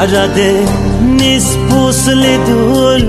Karadeniz puslidur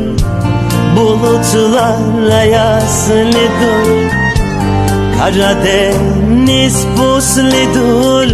Bulutlarla yaslıdır Karadeniz puslidur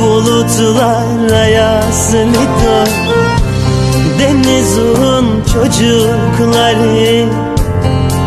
Bulutlarla yaslıdır Denizin çocukları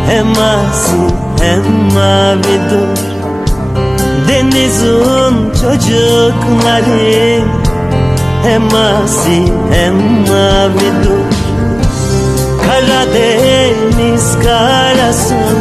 Hem asil hem mavidir Denizin çocukları hem asil hem mavidir Karadeniz karasın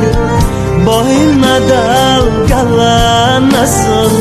Boyuna dalgalanasın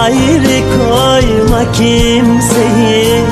Ayrı koyma kimseyi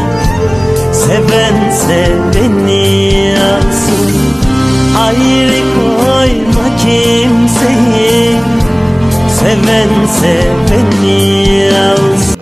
Seven seveni alsın. Ayrı koyma kimseyi Seven seveni alsın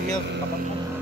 niñez, papá.